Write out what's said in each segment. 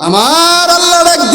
আমার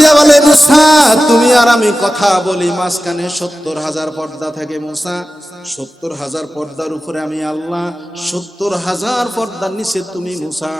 দিয়া বলে, মুসা, তুমি আর আমি কথা বলি মাঝখানে সত্তর হাজার পর্দা থাকে, মুসা। সত্তর হাজার পর্দার উপরে আমি আল্লাহ, সত্তর হাজার পর্দার নিচে তুমি মুসা।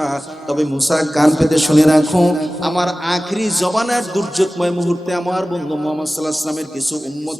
তবে মুসা, কান পেতে শুনে রাখো, আমার আখরি জবানের দুর্যোগময় মুহূর্তে আমার বন্ধু মোহাম্মদ সাল্লাহ ইসলামের কিছু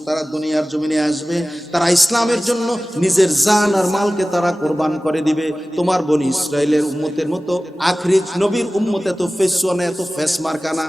তারা দুনিয়ার জমিনে আসবে। তারা ইসলামের জন্য নিজের জান আর মালকে তারা কোরবান করে দিবে। তোমার বনি ইসরায়েলের উম্মতের মতো আখরি নবীর উম্মত এত ফেসওয়ানা, এত ফেস মার্কানা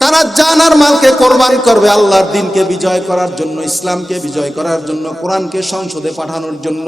তারা জানার মালকে কোরবান করবে, আল্লাহর দিনকে বিজয় করার জন্য, ইসলামকে বিজয় করার জন্য, কোরআনকে সংসদে পাঠানোর জন্য।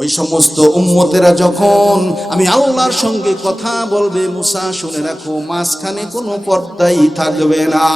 ওই সমস্ত উম্মতেরা যখন আমি আল্লাহর সঙ্গে কথা বলবে, মুসা শুনে রাখো, মাঝখানে কোনো পর্দাই থাকবে না।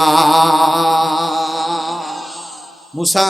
মুসা,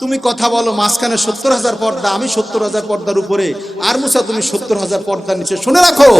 তুমি কথা বলো, মাঝখানে সত্তর হাজার পর্দা, আমি সত্তর হাজার পর্দার উপরে। আর মুসা, তুমি সত্তর হাজার পর্দার নিচে। শুনে রাখো,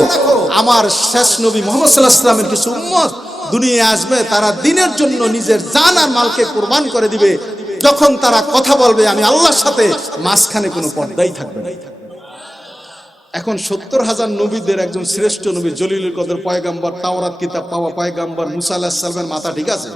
আমার শেষ নবী মোহাম্মদ সাল্লাহ ইসলামের কিছু উম্মত দুনিয়ায় আসবে, তারা দিনের জন্য নিজের জান আর মালকে কোরবান করে দিবে। যখন তারা কথা বলবে, আমি আল্লাহর সাথে মাঝখানে কোনো পর্দাই থাকবে না। এখন সত্তর হাজার নবীদের একজন শ্রেষ্ঠ নবী জলিলুল কদর পয়গাম্বর, তাওরাত কিতাব পাওয়া পয়গাম্বর, মুসা আল্লাহ সাল্লামের মাথা ঠিক আছে?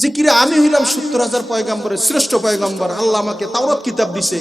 যে কিরে আমি হইলাম সত্তর হাজার পয়গাম্বরের শ্রেষ্ঠ পয়গাম্বর। আল্লাহ আমাকে তাওরাত কিতাব দিছে।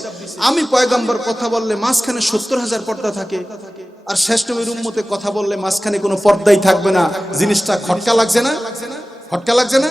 আমি পয়গাম্বর কথা বললে মাঝখানে সত্তর হাজার পর্দা থাকে। আর শ্রেষ্ঠ কথা বললে মাঝখানে কোনো পর্দাই থাকবে না। জিনিসটা খটকা লাগছে না? খটকা লাগছে না?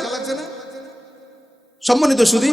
সম্মানিত সুদী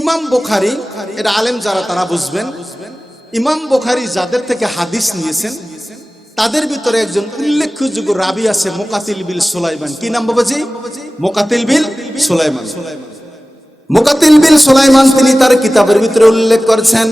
ইমাম বোখারি এটা আলেম যারা তারা বুঝবেন, ইমাম বোখারি যাদের থেকে হাদিস নিয়েছেন তাদের ভিতরে একজন উল্লেখযোগ্য রাবি আছে, মোকাতিল বিল সোলাইমান। কি নাম বাবাজি? মোকাতিল বিল সোলাইমান। মোকাতিল বিল সোলাইমান, তিনি তার কিতাবের ভিতরে উল্লেখ করেছেন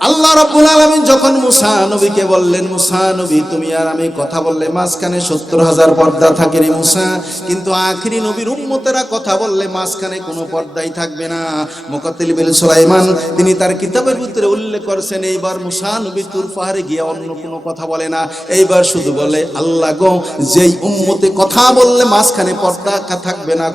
আল্লাহ রাব্বুল আলামিন যখন মুসা নবীকে বললেন, মুসা নবী, তুমি আর আমি কথা বললে মাঝখানে সত্তর হাজার পর্দা থাকে রে মুসা। কিন্তু আখরি নবীর উম্মতেরা কথা বললে মাঝখানে কোনো পর্দাই থাকবে না। মুকাত্তিল বিল সুলাইমান, তিনি তার কিতাবের ভিতরে উল্লেখ করেছেন, এইবার মুসা নবী তুর পাহাড়ে গিয়ে অন্য কোনো কথা বলে না। এইবার শুধু বলে, আল্লাহ গো, যেই উম্মতে কথা বললে মাঝখানে পর্দা থাকবে না,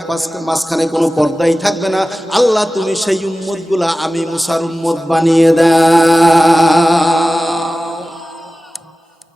মাঝ- মাঝখানে কোনো পর্দাই থাকবে না। আল্লাহ, তুমি সেই উম্মতগুলা আমি মুসার উম্মত বানিয়ে দাও।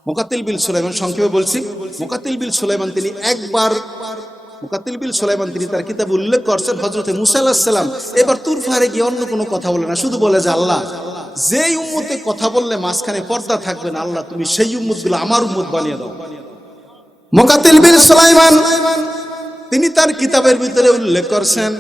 মুকাতিল বিল সুলাইমান, সংক্ষেপে বলছি, মুকাতিল বিল সুলাইমান তিনি একবার বিল সুলাইমান তিনি তার কিতাবে উল্লেখ করছেন হজরতে মুসা এবার তুর গিয়ে অন্য কোনো কথা বলে না, শুধু বলে যে, আল্লাহ, যেই উম্মতে কথা বললে মাঝখানে পর্দা থাকবে না, আল্লাহ, তুমি সেই উম্মতগুলো আমার উম্মত বানিয়ে দাও। মুকাতিল বিল সুলাইমান তিনি তার কিতাবের ভিতরে উল্লেখ করছেন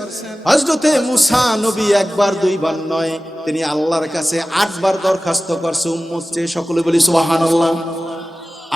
হজরতে মুসা নবী একবার দুইবার নয় তিনি আল্লাহর কাছে আটবার দরখাস্ত করছে উম্মত চেয়ে সকলে বলি সোহান আল্লাহ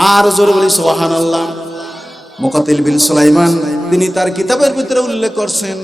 আর জোরে বলি সোহান আল্লাহ মুকাতিল বিল সুলাইমান, তিনি তার কিতাবের ভিতরে উল্লেখ করছেন,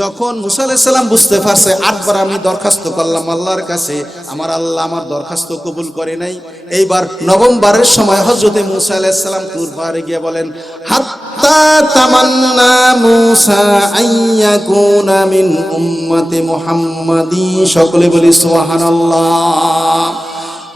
যখন মুসা সালাম বুঝতে পারছে, আটবার আমি দরখাস্ত করলাম আল্লাহর কাছে, আমার আল্লাহ আমার দরখাস্ত কবুল করে নাই। এইবার নভেম্বরের সময় হযরতে মুসা সালাম পাহাড়ে গিয়ে বলেন, হাত্তা তামান্না মুসা আইয়াকুনা মিন উম্মতি মুহাম্মাদি। সকলে বলি, সুবহানাল্লাহ।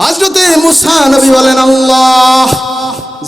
হযরতে মুসা নবী বলেন, আল্লাহ।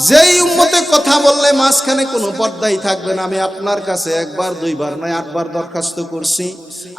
যেই উম্মতে কথা বললে মাঝখানে কোনো পর্দাই থাকবে না। আমি আপনার কাছে একবার, দুইবার নয়, আটবার দরখাস্ত করছি।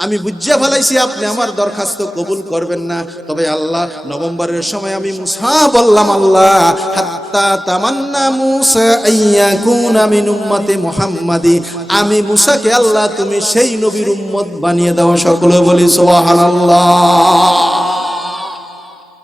আমি বুঝিয়া ফেলাইছি আপনি আমার দরখাস্ত কবুল করবেন না। তবে আল্লাহ, নভেম্বরের সময় আমি মুসা বললাম, আল্লাহ, হাত্তা তামান্না মুসা আইয়াকুনা মিন উম্মতি মুহাম্মাদি। আমি মুসাকে, আল্লাহ, তুমি সেই নবীর উম্মত বানিয়ে দাও সকলে বলি, সুবহানাল্লাহ।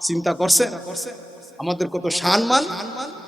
চিন্তা করছে আমাদের কত সম্মান?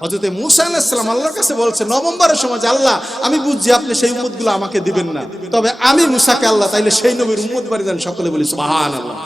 হজরতে মুসা আলাইহিস সালাম আল্লাহর কাছে বলছে, নভেম্বরের সময় আল্লাহ, আমি বুঝছি আপনি সেই উম্মতগুলো আমাকে দিবেন না। তবে আমি মুসাকে আল্লাহ, তাইলে সেই নবীর উম্মত বাড়ি দেন সকলে বলি সুবহানাল্লাহ।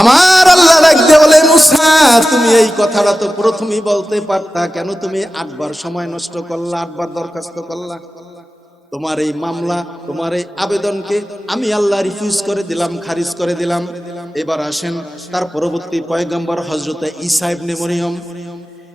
আমার আল্লাহ রাখতে বলে, মুসা, তুমি এই কথাটা তো প্রথমেই বলতে পারতা, কেন তুমি আটবার সময় নষ্ট করলা, আটবার দরখাস্ত করলা? তোমার এই মামলা, তোমার এই আবেদনকে আমি আল্লাহ রিফিউজ করে দিলাম, খারিজ করে দিলাম। এবার আসেন তার পরবর্তী পয়গম্বর হজরত ইসাহেব নেমরিয়ম মরিয়ম।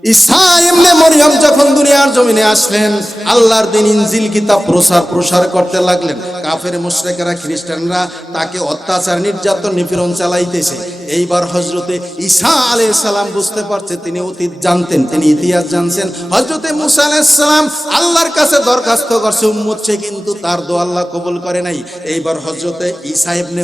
ঈসা ইবনে মরিয়ম যখন দুনিয়ার জমিনে আসলেন, আল্লাহর দিন ইনজিল, কিতাব প্রসার প্রসার করতে লাগলেন। কাফের, মুশরিকরা, খ্রিস্টানরা তাকে অত্যাচার, নির্যাতন, নিপীড়ন চালাইতেছে। এইবার হজরতে ঈসা আলাইহিস সালাম বুঝতে পারছে, তিনি অতীত জানতেন, তিনি ইতিহাস জানছেন। হজরতে মুসা আলাইহিস সালাম আল্লাহর কাছে দরখাস্ত করছে, উম্মত সে কিন্তু তার দোয়া আল্লাহ কবুল করে নাই। এইবার হজরতে ঈসা ইবনে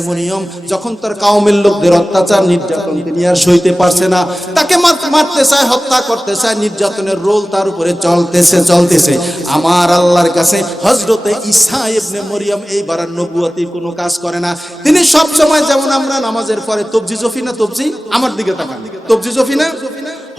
মরিয়ম যখন তার কাউমের লোকদের অত্যাচার, নির্যাতন, তিনি আর সইতে পারছে না, তাকে মার- মারতে চায়, হত্যা করতে আর নির্যাতনের রোল তার উপরে চলতেছে চলতেছে। আমার আল্লাহর কাছে হজরতে ইসা ইবনে মরিয়ম এইবার নবুয়তির কোনো কাজ করে না। তিনি সব সময় যেমন আমরা, নামাজের পরে তবজি জফি না তবজি? আমার দিকে তাকান। তবজি জফি না?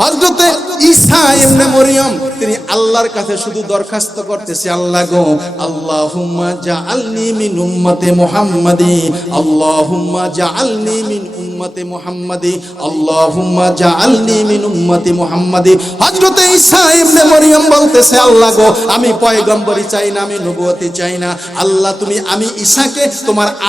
হজরতে ঈসা ইবনে মরিয়ম, তিনি আল্লাহর কাছে শুধু দরখাস্ত করতেছে, আল্লাহ গো, আল্লাহুম্মা জাআলনি মিন উম্মতি মুহাম্মাদি, আল্লাহুম্মা জাআলনি মিন উম্মতি মুহাম্মাদি, আল্লাহুম্মা জাআলনি মিন উম্মতি মুহাম্মাদি। হযরতে ঈসা ইবনে মরিয়ম বলতেছে, আল্লাহ গো, আমি পয়গম্বরি চাই না, আমি নবুয়তি চাই না। আল্লাহ, তুমি, আমি ঈসাকে তোমার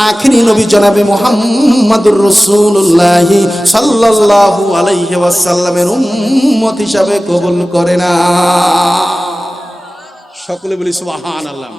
আখেরি নবী জনাবে মুহাম্মাদুর রাসূলুল্লাহ সাল্লাল্লাহু আলাইহি ওয়াসাল্লামের উম্মত হিসাবে কবুল করে না। সকলে বলি সুবহানাল্লাহ।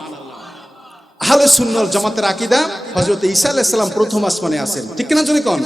আহলে সুন্নাল জামাতের আকীদা হযরত ঈসা আলাইহিস সালাম প্রথম আসমানে আছেন। ঠিক কিনা জনে কোন?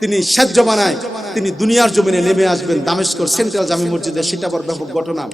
তিনি শেষ জমানায় তিনি দুনিয়ার জমিনে নেমে আসবেন দামেস্কর সেন্ট্রাল জামি মসজিদে। সেটা বড় ব্যাপক ঘটনা।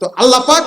তো আল্লাহ পাক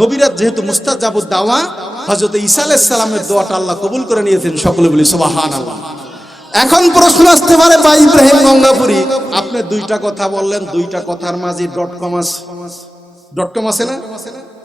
নবীরা যেহেতু মুস্তাজাবুদ দাওয়া হযরত ঈসা আলাইহিস সালামের দোয়াটা আল্লাহ কবুল করে নিয়েছেন সকলে বলি সুবহানাল্লাহ। এখন প্রশ্ন আসতে পারে, বা ইব্রাহিম গঙ্গাপুরি। আপনি দুইটা কথা বললেন, দুইটা কথার মাঝে ডট কম আছে। ডট কম আছে না?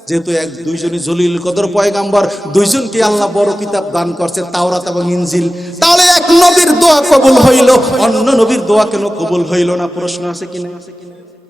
যেহেতু এক দুইজনই জলিল কদর পয়গাম্বর, দুইজনকে আল্লাহ বড় কিতাব দান করছে, তাওরাত এবং ইনজিল। তাহলে এক নবীর দোয়া কবুল হইল, অন্য নবীর দোয়া কেন কবুল হইল না? প্রশ্ন আছে কিনা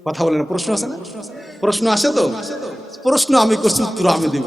কথা বলে না প্রশ্ন আছে না? প্রশ্ন আসে তো? প্রশ্ন আমি করছি, উত্তর আমি দিব।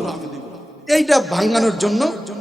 এইটা ভাঙানোর জন্য,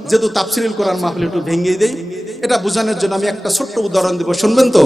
যেহেতু তাফসিরুল কোরআন মাহফিল একটু ভেঙে দেই। এটা বোঝানোর জন্য আমি একটা ছোট্ট উদাহরণ দিব। শুনবেন তো?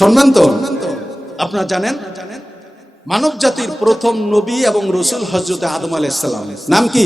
শুনবেন তো? আপনারা জানেন? মানব জাতির প্রথম নবী এবং রসুল হজরতে আদম আলাইসালাম নাম কি?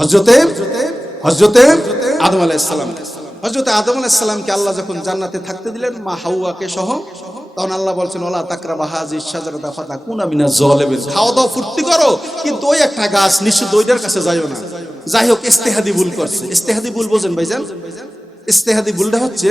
হজরতে হজরতে আদম আলাইসালাম হজরতে আদম আলাইসালামকে আল্লাহ যখন জান্নাতে থাকতে দিলেন, মা হাউয়াকে সহ, তখন আল্লাহ বলছেন ওলা তাকরা খাওয়া দাওয়া ফুর্তি করো, কিন্তু ওই একটা গাছ নিষিদ্ধ ওইটার কাছে যাইও না। যাই হোক, ইস্তেহাদি ভুল করছে। ইস্তেহাদি ভুল বোঝেন ভাইজান? ইস্তেহাদি ভুলটা হচ্ছে,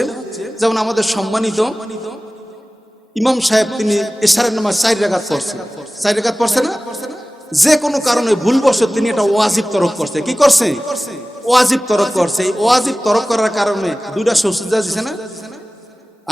যেমন আমাদের সম্মানিত ইমাম সাহেব, তিনি এশারের নামাজ চার রেখাত পড়ছে। চার রেখাত পড়ছে না? যে কোনো কারণে ভুলবশত তিনি এটা ওয়াজিব তরক করছে। কি করছে? ওয়াজিব তরক করছে। ওয়াজিব তরক করার কারণে দুইটা সৌসুজা দিছে না?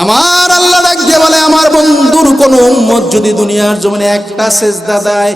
আমার আল্লাহ ডাক দিয়ে বলে, আমার বন্ধুর কোন উম্মত যদি দুনিয়ার জমিনে একটা সেজদা দেয়,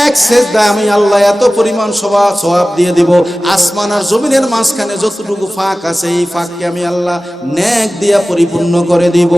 এক সেজদা আমি আল্লাহ এত পরিমাণ সবাব সওয়াব দিয়ে দিব। আসমান আর জমিনের মাঝখানে যতটুকু ফাঁক আছে, এই ফাঁককে আমি আল্লাহ নেক দিয়া পরিপূর্ণ করে দিব।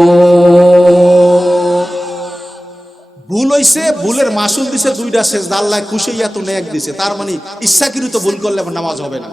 ভুল হইছে, ভুলের মাসুল দিছে দুইটা সেজদা। আল্লাহ খুশি এত ন্যাক দিছে। তার মানে ইচ্ছাকৃত ভুল করলে আমার নামাজ হবে না।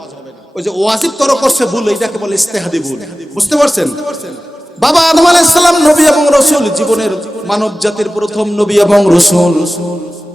ওই যে ওয়াজিব তর করছে ভুল, এইটাকে বলে ইস্তেহাদি ভুল। বুঝতে পারছেন? বাবা আদম আলাইসালাম নবী এবং রসুল, জীবনের মানব জাতির প্রথম নবী এবং রসুল।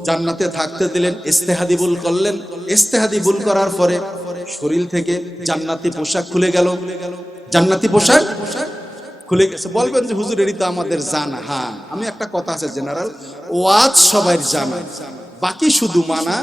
জান্নাতে থাকতে দিলেন, ইস্তেহাদি ভুল করলেন। ইস্তেহাদি ভুল করার পরে শরীর থেকে জান্নাতি পোশাক খুলে গেল। জান্নাতি পোশাক খুলে গেছে। বলবেন যে, হুজুর, এরই তো আমাদের জানা। হ্যাঁ আমি একটা কথা আছে, জেনারেল, ওয়াজ সবাই জানা। বাকি শুধু মানা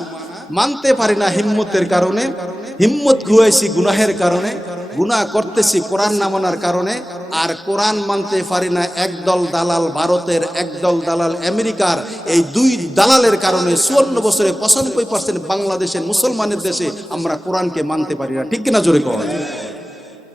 মানতে পারি না হিম্মতের কারণে, হিম্মত গুয়াইছি গুনাহের কারণে, গুনাহ করতেছি কোরআন নামানার কারণে, আর কোরআন মানতে পারি না একদল দালাল ভারতের, একদল দালাল আমেরিকার, এই দুই দালালের কারণে চুয়ান্ন বছরে পঁচানব্বই পার্সেন্ট বাংলাদেশের মুসলমানের দেশে আমরা কোরআনকে মানতে পারি না। ঠিক কিনা জোরে কয়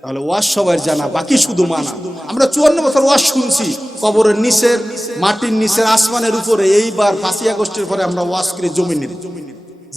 তাহলে ওয়াজ সবার জানা, বাকি শুধু মানা। আমরা চুয়ান্ন বছর ওয়াজ শুনছি, কবরের নিচের, মাটির নিচের, আসমানের উপরে, এইবার পাঁচই আগস্টের পরে আমরা ওয়াজ করে জমি নিই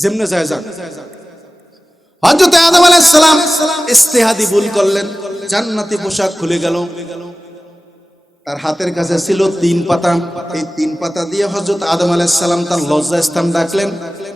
যেমনে যায় যাক। হযরত আদম আলাইহিস সালাম ইস্তেহাদি ভুল করলেন, জান্নাতি পোশাক খুলে গেল। তার হাতের কাছে ছিল তিন পাতা। এই তিন পাতা দিয়ে হযরত আদম আলাইহিস সালাম তার লজ্জা স্থান ডাকলেন।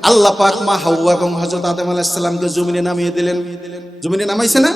আল্লাহ পাক মা হাওয়া এবং হযরত আদম আলাইহিস সালামকে জমিনে নামিয়ে দিলেন। জমিনে নামাইছে না?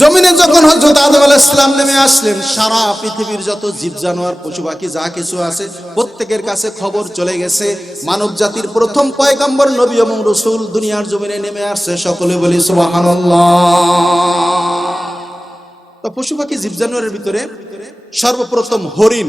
জমিনে যখন হযরত আদম আলাইহিস সালাম নেমে আসলেন, সারা পৃথিবীর যত জীব জানোয়ার পশু পাখি যা কিছু আছে, প্রত্যেকের কাছে খবর চলে গেছে মানব জাতির প্রথম পয়গম্বর নবী এবং রাসূল দুনিয়ার জমিনে নেমে আসছে। সকলে বলি, সুবহানাল্লাহ। তো পশু পাখি জীব জানোয়ারের ভিতরে সর্বপ্রথম হরিণ।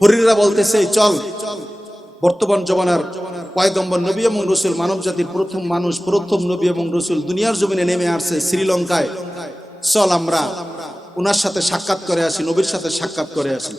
হরিণরা বলতেছে, চল, বর্তমান জমানার পয়গম্বর নবী এবং রসুল মানব জাতির প্রথম মানুষ, প্রথম নবী এবং রসুল দুনিয়ার জমিনে নেমে আসছে শ্রীলঙ্কায়। চল আমরা ওনার সাথে সাক্ষাৎ করে আসি, নবীর সাথে সাক্ষাৎ করে আসি।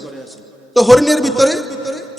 তো হরিণের ভিতরে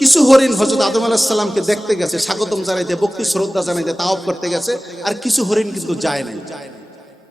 কিছু হরিণ হজরত আদম আলাহিসাল্লামকে দেখতে গেছে, স্বাগতম জানাইতে, ভক্তি শ্রদ্ধা জানাইতে তাওয়াব করতে গেছে, আর কিছু হরিণ কিন্তু যায় নাই।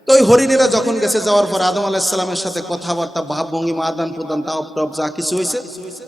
তো ওই হরিণেরা যখন গেছে, যাওয়ার পর আদম আলাহিসাল্লামের সাথে কথাবার্তা ভাবভঙ্গিমা আদান প্রদান তাওপ টপ যা কিছু হয়েছে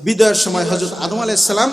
বিদয়ের সময় হজরত আদম আলাহিসাল্লাম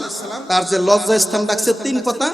তার যে লজ্জা স্থান রাখছে তিন পাতা,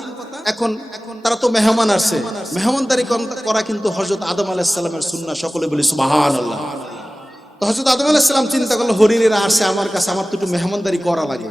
এখন তারা তো মেহমান আসছে। মেহমানদারি করা কিন্তু হজরত আদম আলাহিসাল্লামের সুন্না সকলে বলি সুবাহান আল্লাহ তো হজরত আদম আলাহিসাল্লাম চিন্তা করল, হরিণেরা আসছে আমার কাছে, আমার তো একটু মেহমানদারি করা লাগে।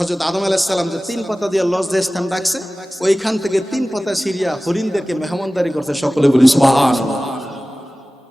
হজরত আদম আলাহিসাল্লাম যে তিন পাতা দিয়ে লজ যে স্থান রাখছে, ওইখান থেকে তিন পাতা সিরিয়া হরিণদেরকে মেহমানদারি করছে, সকলে বলি সুবাহান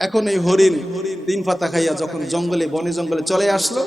এখন এই হরিণ তিন পাতা খাইয়া যখন জঙ্গলে, বনে জঙ্গলে চলে আসলো,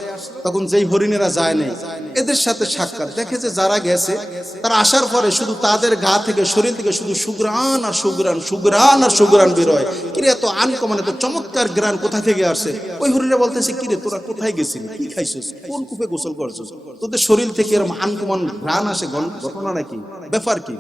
তখন যেই হরিণেরা যায় নাই, এদের সাথে সাক্ষাৎ। দেখে যে যারা গেছে, তারা আসার পরে শুধু তাদের গা থেকে, শরীর থেকে শুধু সুগ্রান আর সুগ্রান সুগ্রান আর সুগ্রান বেরোয়। কিরে, এত আনকমন, এত চমৎকার গ্রান কোথা থেকে আসে? ওই হরিণরা বলতেছে, কিরে, তোরা কোথায় গেছিলি? কি খাইছিস? কোন কূপে গোসল করছিস? তোদের শরীর থেকে এরকম আনকমন গ্রান আসে ঘটনা নাকি? ব্যাপার কি?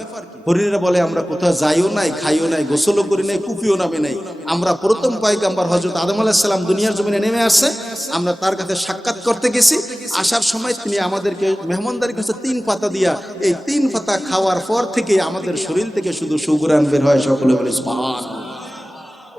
হরিণরা বলে, আমরা কোথাও যাইও নাই, খাইও নাই, গোসলও করি নাই, কুপিও নামে নাই। আমরা প্রথম পয়গাম্বার হজরত আদম আলাহিসাল্লাম দুনিয়ার জমিনে নেমে আসছে। আমরা তার কাছে সাক্ষাৎ করতে গেছি। আসার সময় তিনি আমাদেরকে মেহমানদারি করছে তিন পাতা দিয়া, এই তিন পাতা খাওয়ার পর থেকে আমাদের শরীর থেকে শুধু সুগুরান বের হয় সকলে বলে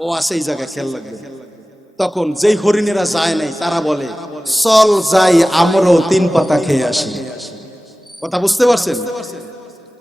ও আছে এই জায়গায়, খেয়াল লাগবে তখন যেই হরিণেরা যায় নাই, তারা বলে, চল যাই, আমরাও তিন পাতা খেয়ে আসি। কথা বুঝতে পারছেন?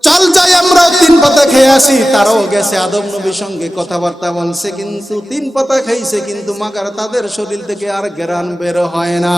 চল যাই আমরা তিন পাতা খেয়ে আসি। তারাও গেছে আদম নবীর সঙ্গে কথাবার্তা বলছে, কিন্তু তিন পাতা খাইছে কিন্তু মাগার তাদের শরীর থেকে আর গ্রান বের হয় না।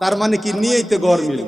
তার মানে কি? নিয়েইতে গরমিল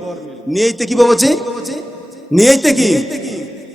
নিয়েইতে কি বাবাজি? নিয়েইতে কি?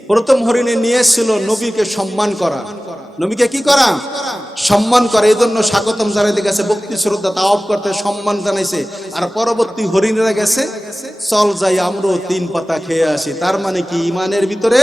প্রথম হরিণে নিয়ে এসেছিল নবীকে সম্মান করা। নবীকে কি করা? সম্মান করে এই জন্য স্বাগতম জানাইতে গেছে ভক্তি শ্রদ্ধা তাওয়াব করতে সম্মান জানাইছে। আর পরবর্তী হরিণেরা গেছে, চল যাই আমরাও তিন পাতা খেয়ে আসি। তার মানে কি? ইমানের ভিতরে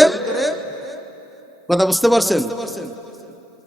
কথা বুঝতে পারছেন?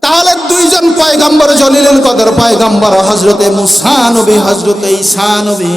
তাহলে দুইজন পয়গাম্বর জলিলের কদর পয়গাম্বর হজরতে মুসানবী হজরতে ঈসা নবী।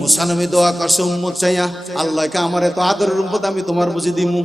মুসা নবী দোয়া করছে, উম্মত চাইয়া আল্লাহকে আমার এত আদরের উম্মত আমি তোমার বুঝি দিমু।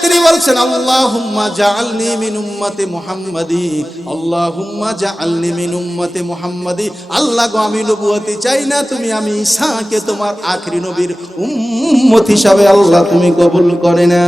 তিনি আল্লাহ তুমি আমি তোমার হিসাবে আল্লাহ তুমি কবুল করে না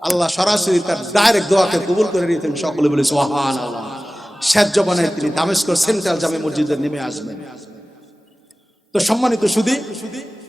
আল্লাহ সরাসরি তার ডাইরেক্ট দোয়াকে কবুল করে নিয়েছেন সকলে বলে সোহান আল্লাহ শেষ জবানে তিনি দামেস্কর সেন্ট্রাল জামে মসজিদে নেমে আসবেন। তো সম্মানিত সুদি,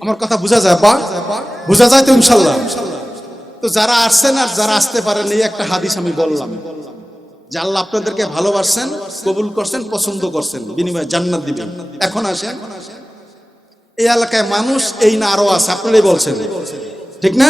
আমার কথা বোঝা যায়, বা? বোঝা যায় তো ইনশাল্লাহ। তো যারা আসছেন আর যারা আসতে পারেন, এই একটা হাদিস আমি বললাম। যে আল্লাহ আপনাদেরকে ভালোবাসছেন, কবুল করছেন, পছন্দ করছেন জান্নাত দিবেন। এখন আসেন। এই এলাকায় মানুষ, এই না আরও আছে, আপনারাই বলছেন। ঠিক না?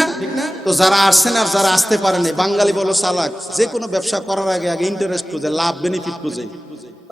তো যারা আসছেন আর যারা আসতে পারেনি বাঙালি বলো, চালাক, যে কোনো ব্যবসা করার আগে আগে ইন্টারেস্ট খুঁজে, লাভ বেনিফিট খুঁজে।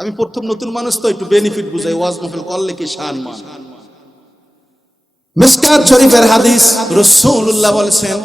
আমি প্রথম নতুন মানুষ তো, একটু বেনিফিট বুঝাই, ওয়াজ মহফিল করলে কি শান মান? মিসকাত শরীফের হাদিস রাসূলুল্লাহ বলেছেন,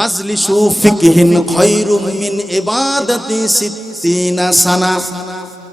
মাজলিসু ফিকহিন খায়রুম মিন ইবাদাতি সিত্তিনা সানা।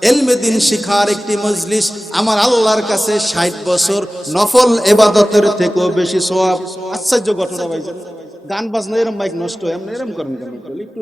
এলমে দিন শিখার একটি মজলিস আমার আল্লাহর কাছে 60 বছর নফল ইবাদতের থেকেও বেশি সওয়াব। আশ্চর্য ঘটনা ভাইজান গান বাজনা এরম মাইক নষ্ট হয় আমরা এরম করেন কেন? একটু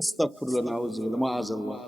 আস্তাগফিরুল্লাহ, নাউজুবিল্লাহ, মাআযাল্লাহ।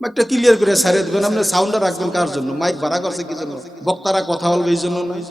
মাইকটা ক্লিয়ার করে সারিয়ে দেবেন, আপনি সাউন্ডটা রাখবেন কার জন্য? মাইক ভাড়া করছে কি জন্য? বক্তারা কথা বলবে এই জন্য নয়।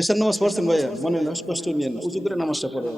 এসার নামাজ পড়ছেন ভাইয়া, মনে কষ্ট নিয়ে না। উঁচু করে নামাজটা পড়ে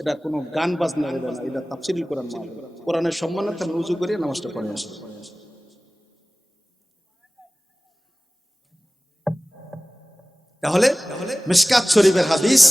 এটা কোনো গান বাজনা না, এটা কোরআন কোরআনের উঁচু করে নামাজটা পড়ে তাহলে শরীফের হাদিস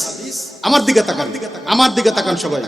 আমার দিকে তাকান, আমার দিকে তাকান সবাই।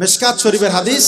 মিশকাত শরীফের হাদিস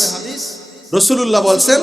রসুলুল্লাহ বলছেন,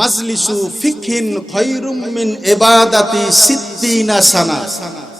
মাজলিসু ফিকহিন খৈরুম মিন ইবাদাতি সিদ্দিনা সানা।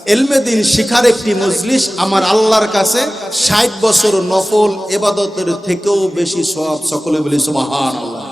এলমে দিন শিখার একটি মজলিস আমার আল্লাহর কাছে ষাট বছর নফল এবাদতের থেকেও বেশি সব সকলে বলি সুবহানাল্লাহ।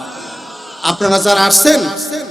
আপনারা যারা আসছেন,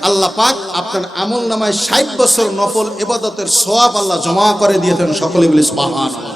আল্লাহ পাক আপনার আমল নামায় ষাট বছর নফল এবাদতের সওয়াব আল্লাহ জমা করে দিয়েছেন সকলে বলি সুবহানাল্লাহ।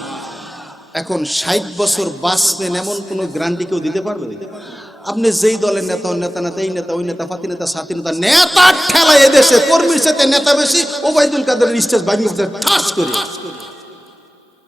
এখন ষাট বছর বাঁচবেন এমন কোন গ্যারান্টি কেউ দিতে পারবে? আপনি যেই দলের নেতা, ওই নেতা নেতা, এই নেতা, ওই নেতা ফাতি নেতা, সাথী নেতা নেতার ঠেলা এদেশে, কর্মীর সাথে নেতা বেশি, ওবায়দুল কাদের স্টেজ ভাঙি ঠাস করে।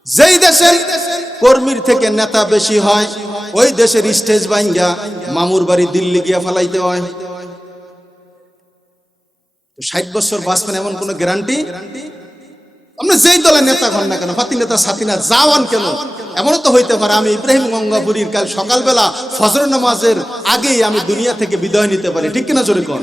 যেই দেশে কর্মীর থেকে নেতা বেশি হয়, ওই দেশের স্টেজ ভাঙ্গা মামুর বাড়ি দিল্লি গিয়া ফেলাইতে হয়। ষাট বছর বাঁচবেন এমন কোন গ্যারান্টি আপনি যেই দলের নেতা হন না কেন ফাতি নেতা সাথী না যাওয়ান কেন? এমনও তো হইতে পারে, আমি ইব্রাহিম গঙ্গাপুরীর কাল সকালবেলা ফজর নামাজের আগেই আমি দুনিয়া থেকে বিদায় নিতে পারি, ঠিক কিনা জোরে কোন?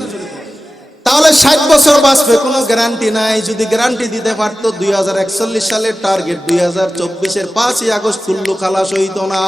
তাহলে ষাট বছর বাঁচবে, কোনো গ্যারান্টি নাই, যদি গ্যারান্টি দিতে পারতো দুই হাজার একচল্লিশ সালের টার্গেট দুই হাজার চব্বিশের পাঁচই আগস্ট কুল্লু খালাস হইতো না।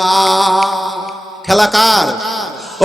খেলা কার?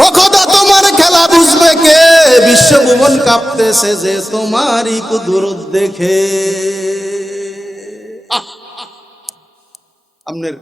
ও খোদা, তোমার খেলা বুঝবে কে? বিশ্বভুবন কাঁপতেছে যে তোমারই কুদুর দেখে। আপনার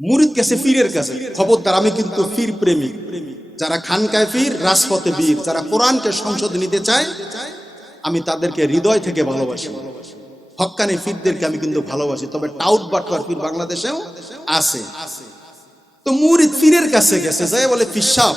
মুরিদ কাছে, ফিরের কাছে। খবরদার, আমি কিন্তু ফির প্রেমিক। যারা খানকায় ফির, রাজপথে বীর। যারা কোরআনকে সংসদ নিতে চায়, আমি তাদেরকে হৃদয় থেকে ভালোবাসি। হক্কানি ফিরদেরকে আমি কিন্তু ভালোবাসি। তবে টাউট বাটওয়ার ফির বাংলাদেশেও আছে। তো মুরিদ ফিরের কাছে গেছে, যাই বলে ফিসাব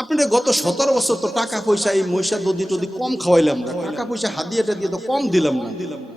আপনাদের গত সতেরো বছর তো টাকা পয়সা এই মহিষা দদি টদি কম খাওয়াইলাম না, টাকা পয়সা হাদিয়াটা দিয়ে তো কম দিলাম না।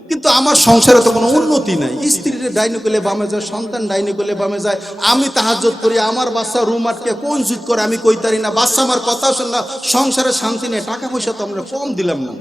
কিন্তু আমার সংসারে তো কোনো উন্নতি নাই। স্ত্রীর ডাইনে করলে বামে যায়, সন্তান ডাইনে করলে বামে যায়। আমি তাহাজত করি, আমার বাচ্চা রুম আটকে কোন জুত করে আমি কইতারি না, বাচ্চা আমার কথা শুন না। সংসারে শান্তি নেই, টাকা পয়সা তো আমরা কম দিলাম না।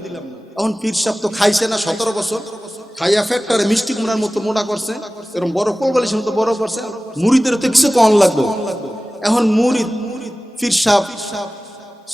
এখন পীর সাহেব তো খাইছে না সতেরো বছর। খাইয়া ফ্যাক্টরে মিষ্টি কুমড়ার মতো মোটা করছে। এরকম বড় কোলবালিশের মতো বড় করছে। মুড়িদের তো কিছু কম লাগবে। এখন মুড়িদ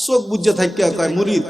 চোখ বুঝে থাকিয়া কয়, মুরিদ,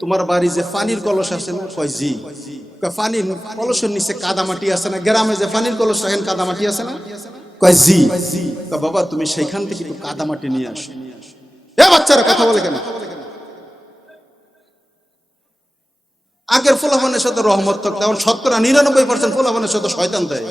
তোমার বাড়ি যে পানির কলস আছে কয়, জি। পানির কলসের নিচে কাদামাটি আছে না? গ্রামে যে পানির কলস কাদামাটি আছে না? কয়, জি। বাবা, তুমি সেইখান থেকে একটু কাদামাটি নিয়ে আসো। এ বাচ্চারা, কথা বলে কেন? আগের ফোলাফানের সাথে রহমত থাকতো, এখন শতকরা নিরানব্বই পার্সেন্ট ফোলাফানের সাথে শয়তান দেয়।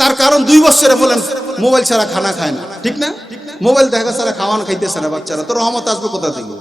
তার কারণ দুই বছরে বলেন, মোবাইল ছাড়া খানা খায় না। ঠিক না? মোবাইল দেখা ছাড়া খাওয়ানো খাইতেছে না বাচ্চারা। তো রহমত আসবে কোথা থেকে?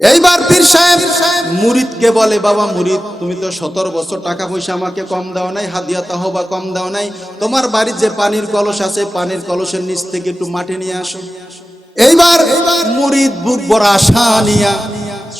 এইবার পীর সাহেব মুরিদকে বলে, বাবা মুরিদ, তুমি তো সতেরো বছর টাকা পয়সা আমাকে কম দাও নাই, হাদিয়া তাহবা কম দাও নাই। তোমার বাড়ির যে পানির কলস আছে, পানির কলসের নিচ থেকে একটু মাটি নিয়ে আসো। এইবার মুরিদ বুক বড় আশা নিয়া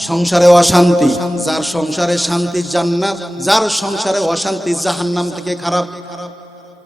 সংসারে অশান্তি, যার সংসারে শান্তি জান্নাত, যার সংসারে অশান্তি জাহান্নাম থেকে খারাপ।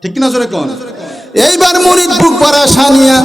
ঠিক কিনা জোরে কোন? এইবার বুক ভরা সানিয়া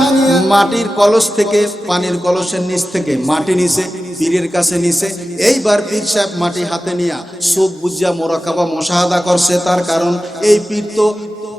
মাটির কলস থেকে, পানির কলসের নিচ থেকে, মাটি নিছে পীরের কাছে নিছে এইবার পীর সাহেব মাটি হাতে নিয়া চোখ বুঝিয়া মোরাকাবা মশাহাদা করছে। তার কারণ এই পীর তো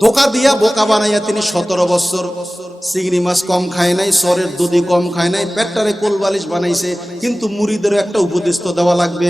ধোকা দিয়া বোকা বানাইয়া তিনি সতেরো বছর চিংড়ি মাছ কম খায় নাই, সরের দুধি কম খায় নাই, পেটটারে কোল বালিশ বানাইছে। কিন্তু মুড়িদেরও একটা উপদেশ তো দেওয়া লাগবে।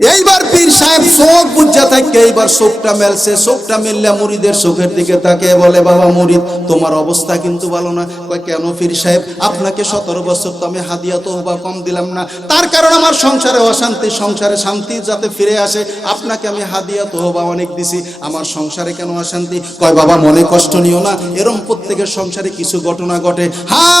এইবার পীর সাহেব চোখ বুঝা থাকে, এইবার চোখটা মেলছে চোখটা মেললে মুড়িদের চোখের দিকে তাকে বলে, বাবা মুড়িদ, তোমার অবস্থা কিন্তু ভালো না। কয়, কেন পীর সাহেব? আপনাকে সতেরো বছর তো আমি হাদিয়া তো বা কম দিলাম না। তার কারণ আমার সংসারে অশান্তি, সংসারে শান্তি যাতে ফিরে আসে, আপনাকে আমি হাদিয়া তো বা অনেক দিছি, আমার সংসারে কেন অশান্তি? কয়, বাবা, মনে কষ্ট নিও না, এরম প্রত্যেকের সংসারে কিছু ঘটনা ঘটে। হ্যাঁ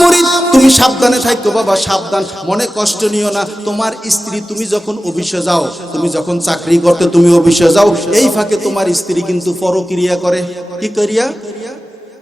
মুড়িদ, তুমি সাবধানে থাকো বাবা, সাবধান, মনে কষ্ট নিও না। তোমার স্ত্রী, তুমি যখন অফিসে যাও তুমি যখন চাকরি করতে তুমি অফিসে যাও, এই ফাঁকে তোমার স্ত্রী কিন্তু পরক্রিয়া করে। কি করিয়া?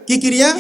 কি ক্রিয়া?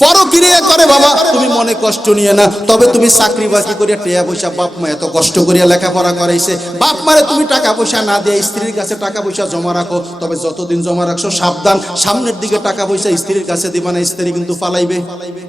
পরক্রিয়া করে বাবা, তুমি মনে কষ্ট নিয়ে না। তবে তুমি চাকরি বাকরি করিয়া টেয়া পয়সা বাপ মা এত কষ্ট করিয়া লেখাপড়া করাইছে। বাপ মারে তুমি টাকা পয়সা না দিয়ে স্ত্রীর কাছে টাকা পয়সা জমা রাখো। তবে যতদিন জমা রাখছো সাবধান। সামনের দিকে টাকা পয়সা স্ত্রীর কাছে দিবা না, স্ত্রী কিন্তু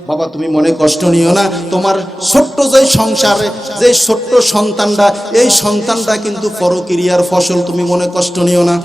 বাবা, তুমি মনে কষ্ট নিও না। তোমার ছোট্ট যে সংসারে যে ছোট্ট সন্তানটা, এই সন্তানটা কিন্তু পরক্রিয়ার ফসল, তুমি মনে কষ্ট নিও না।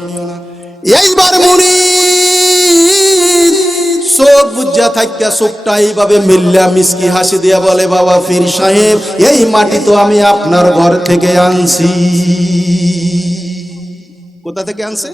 এইবার মুড়ি চোখ বুঝা থাকিয়া চোখটা এইভাবে মিল্লা মিসকি হাসি দিয়া বলে, বাবা ফির সাহেব, এই মাটি তো আমি আপনার ঘর থেকে আনছি। কোথা থেকে আনছে?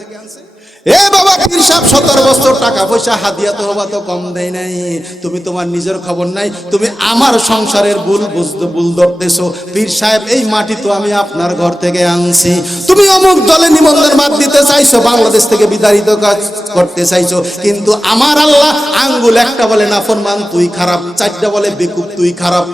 এ বাবা পীর সাহেব সতেরো বছর টাকা পয়সা, হাদিয়া তো হবা তো কম দেয় নাই। তুমি তোমার নিজের খবর নাই, তুমি আমার সংসারের ভুল বুঝতে ভুল ধরতেছো। পীর সাহেব, এই মাটি তো আমি আপনার ঘর থেকে আনছি। তুমি অমুক দলে নিবন্ধন বাদ দিতে চাইছো, বাংলাদেশ থেকে বিতাড়িত কাজ করতে চাইছো। কিন্তু আমার আল্লাহ আঙ্গুল একটা বলে না, ফরমান তুই খারাপ, চারটা বলে বেকুব তুই খারাপ।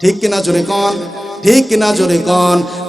ঠিক কিনা জোরে কন? ঠিক কিনা জোরে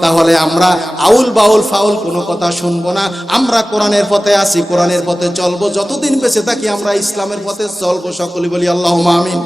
তাহলে আমরা আউল বাউল ফাউল কোনো কথা শুনব না। আমরা কোরআনের পথে আছি, কোরআনের পথে চলবো। যতদিন বেঁচে থাকি আমরা ইসলামের পথে চলবো সকলে বলি আল্লাহ আমিন।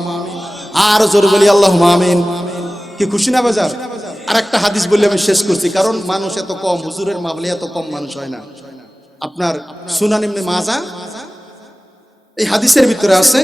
আর জোরে বলি আল্লাহ আমিন। কি খুশি না বাজার? আর একটা হাদিস বলে আমি শেষ করছি, কারণ মানুষ এত কম, হুজুরের মাবলে এত কম মানুষ হয় না। আপনার সুনান ইবনে মাজা এই হাদিসের ভিতরে আছে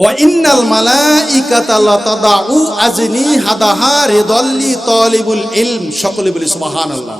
ওয়া ইন্নাল মালাইকাতা লাতাদাউ আজনি হাদাহা রিদাল্লি তালিবুল ইলম। সকলে বলি সুবহানাল্লাহ।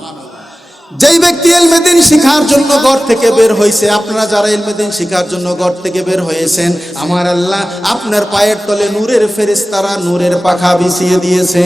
যেই ব্যক্তি এলমেদিন শিখার জন্য ঘর থেকে বের হয়েছে আপনারা যারা এলমেদিন শিখার জন্য ঘর থেকে বের হয়েছেন, আমার আল্লাহ আপনার পায়ের তলে নূরের ফেরেশতারা নূরের পাখা বিছিয়ে দিয়েছে।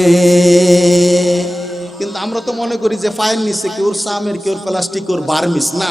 কিন্তু আমরা তো মনে করি যে ফাইল নিচ্ছে কেউ সামের কেউ প্লাস্টিক, ওর বার্মিস না।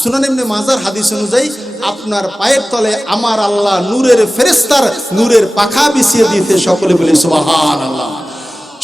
শুনান এমনি মাজার হাদিস অনুযায়ী আপনার পায়ের তলে আমার আল্লাহ নূরের ফেরেস্তার নূরের পাখা বিছিয়ে দিতে সকলে বলি সুবাহান আল্লাহ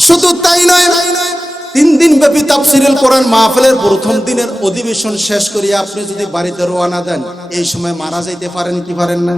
শুধু তাই নয়, তিন দিন ব্যাপী তাফসিরুল কোরআন মাহফিলের প্রথম দিনের অধিবেশন শেষ করিয়া আপনি যদি বাড়িতে রওনা দেন, এই সময় মারা যাইতে পারেন কি পারেন না?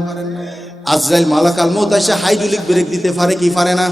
আজরাইল মালাকাল মউত এসে হাইড্রোলিক ব্রেক দিতে পারে কি পারে না?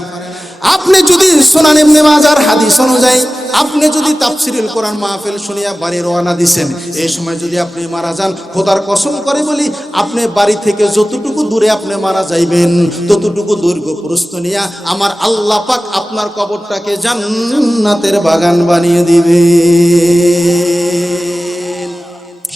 আপনি যদি সোনান ইবনে মাজার হাদিস অনুযায়ী আপনি যদি তাফসিরুল কোরআন মাহফিল শুনিয়া বাড়ি রওনা দিছেন, এই সময় যদি আপনি মারা যান, খোদার কসম করে বলি, আপনি বাড়ি থেকে যতটুকু দূরে আপনি মারা যাইবেন, ততটুকু দৈর্ঘ্য প্রস্তুত নিয়া আমার আল্লাহ পাক আপনার কবরটাকে জান্নাতের বাগান বানিয়ে দিবে।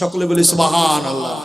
সকলে বলি সুবাহান আল্লাহ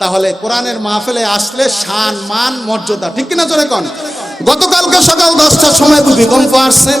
তাহলে কোরআনের মাহফিলে আসলে শান, মান, মর্যাদা, ঠিক কিনা জোরে কন? গতকালকে সকাল দশটার সময় ভূমিকম্প আসছে।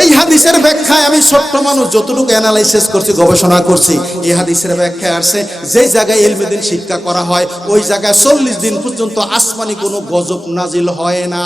এই হাদিসের ব্যাখ্যায় আমি ছোট্ট মানুষ যতটুকু অ্যানালাইসিস করছি, গবেষণা করছি, এই হাদিসের ব্যাখ্যায় আসছে যে জায়গায় এলমেদিন শিক্ষা করা হয়, ওই জায়গায় চল্লিশ দিন পর্যন্ত আসমানি কোনো গজব নাজিল হয় না।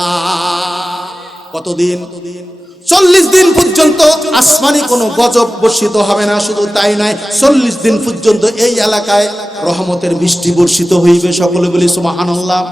কতদিন? চল্লিশ দিন পর্যন্ত আসমানি কোনো গজব বর্ষিত হবে না, শুধু তাই নয়, চল্লিশ দিন পর্যন্ত এই এলাকায় রহমতের বৃষ্টি বর্ষিত হইবে, সকলে বলি সুবহানাল্লাহ।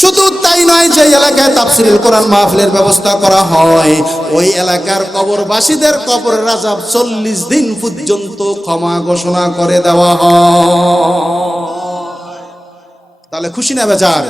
শুধু তাই নয় যে এলাকায় তাফসিরুল কোরআন মাহফিলের ব্যবস্থা করা হয়, ওই এলাকার কবরবাসীদের কবর রাজাব চল্লিশ দিন পর্যন্ত ক্ষমা ঘোষণা করে দেওয়া হয়। তাহলে খুশি না বেচার?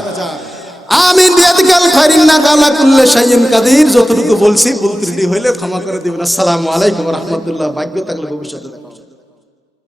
আমিন, বিয়াদিকাল খাইরিন না গালা শাইয়িন কাদির। যতটুকু বলছি, ভুল হইলে ক্ষমা করে দিবেন। আসসালামু আলাইকুম রাহমাতুল্লাহ। ভাগ্য থাকলে ভবিষ্যতে।